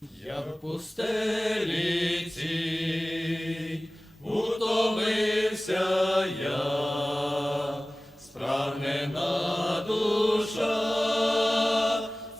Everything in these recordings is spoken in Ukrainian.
Я в пустелі цій утомився я, спрагнена душа,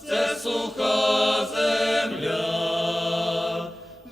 це суха земля,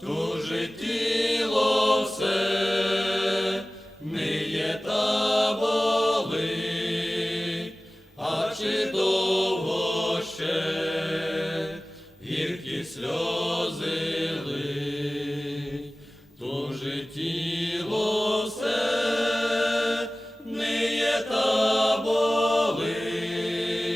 тужить тіло все,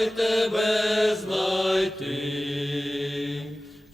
дай тебе знайти,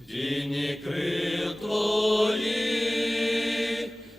в тіні крил твоїх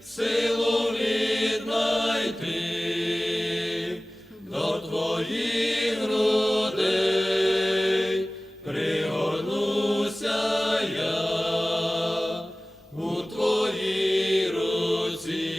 силу віднайти, до твоїх грудей. Пригорнуся я у твоїй руці,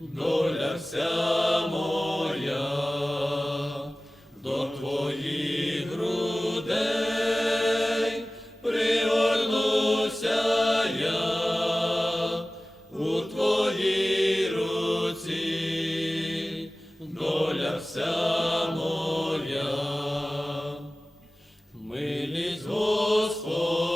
доля вся твоїх грудей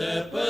тепер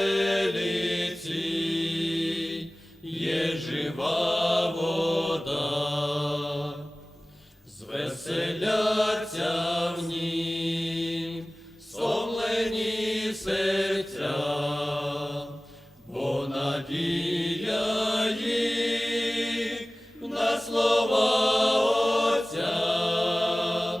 слова Отця,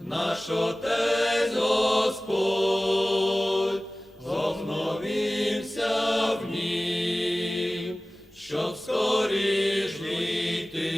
наш Отець Господь, обновився в нім, щоб скоріш війти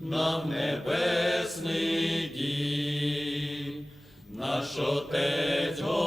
нам небесний дім, наш Отець Господь,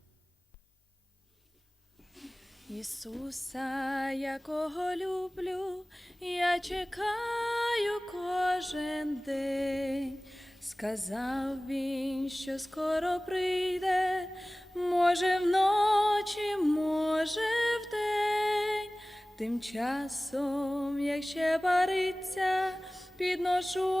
Ісуса, якого люблю, я чекаю кожен день. Сказав він, що скоро прийде, може вночі, може вдень. Тим часом, як ще бариться, підношу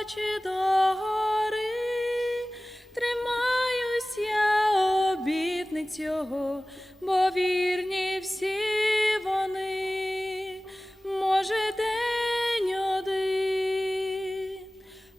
очі до гори. Тримаюсь я обітниць його, бо вірні всі вони, може день один,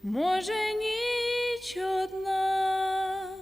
може ніч одна,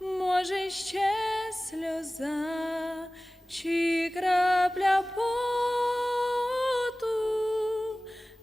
може ще сльоза, чи крапля поту,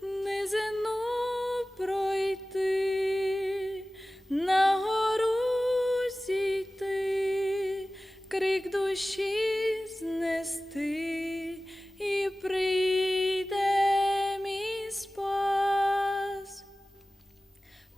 низину пройти, на гору зійти, крик душі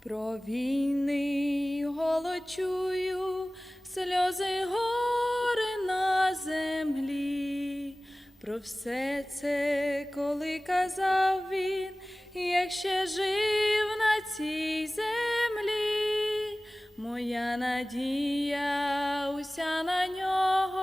Про війни голод чую, сльози гори на землі. Про все це, коли казав він, як ще жив на цій землі, моя надія уся на нього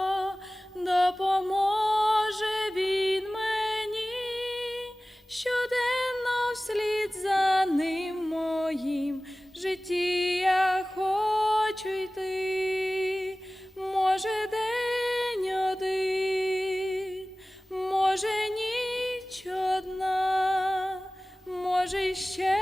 може, день один, може, ніч одна, може, ще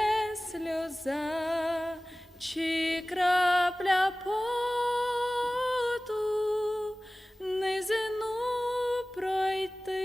сльоза чи крапля поту низину пройти,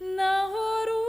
на гору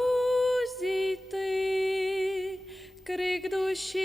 зійти, крик душі.